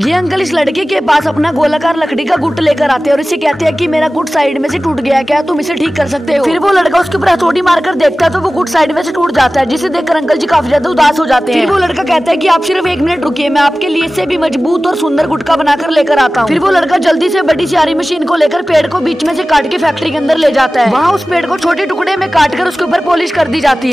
ये अंकल इस लड़के के पास अपना गोलाकार लकड़ी का गुट लेकर आते हैं और इसे कहते हैं कि मेरा गुट साइड में से टूट गया क्या तुम इसे ठीक कर सकते हो? फिर वो लड़का उसके ऊपर हथौड़ी मारकर देखता है तो वो गुट साइड में से टूट जाता है जिसे देखकर अंकल जी काफ़ी ज़्यादा उदास हो जाते हैं। फिर वो लड़का कहता है की आप सिर्फ़ एक मिनट रुकिए मैं आपके लिए से भी मज़बूत और सुंदर गुटका बनाकर लेकर आता हूँ। फिर वो लड़का जल्दी से बड़ी सारी मशीन को लेकर पेड़ को बीच में से काट के फैक्ट्री के अंदर ले जाता है। वहाँ उस पेड़ को छोटे टुकड़े में काट कर उसके ऊपर पॉलिश कर दी जाती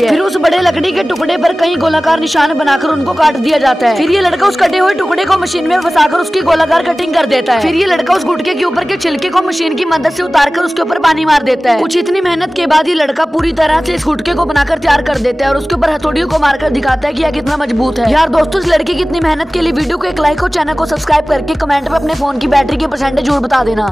है। फिर उस बड़े लकड़ी के टुकड़े पर कई गोलाकार निशान बनाकर उनको काट दिया जाता है। फिर ये लड़का उस कटे हुए टुकड़े को मशीन में फंसाकर उसकी गोलाकार कटिंग कर देता है। फिर ये लड़का उस गुटके के ऊपर के छिलके को मशीन की मदद से उतार कर उसके ऊपर पानी मार देता है। कुछ इतनी मेहनत के बाद ये लड़का पूरी तरह से इस गुटके को बनाकर तैयार कर देता है और उसके ऊपर हथौड़ियों को मारकर दिखाता है की यह कितना मज़बूत है। यार दोस्तों, इस लड़के की इतनी मेहनत के लिए वीडियो को एक लाइक और चैनल को सब्सक्राइब करके कमेंट में अपने फ़ोन की बैटरी के परसेंटेज ज़रूर बता देना।